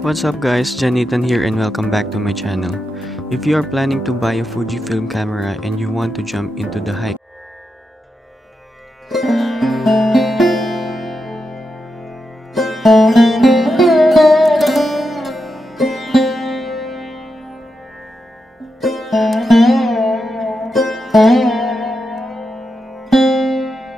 What's up guys, Jhon Nathan here and welcome back to my channel. If you are planning to buy a Fujifilm camera and you want to jump into the high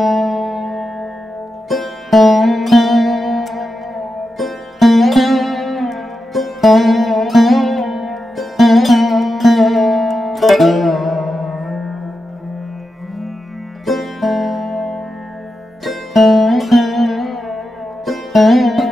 Mm-hmm.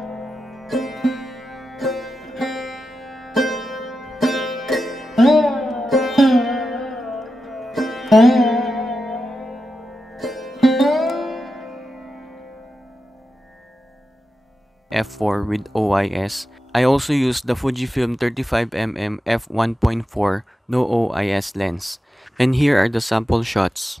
F4 with OIS. I also used the Fujifilm 35mm f1.4 no OIS lens. And here are the sample shots.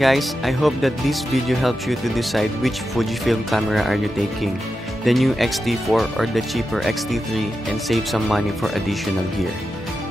Guys, I hope that this video helps you to decide which Fujifilm camera are you taking, the new X-T4 or the cheaper X-T3 and save some money for additional gear.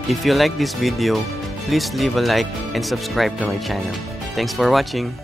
If you like this video, please leave a like and subscribe to my channel. Thanks for watching!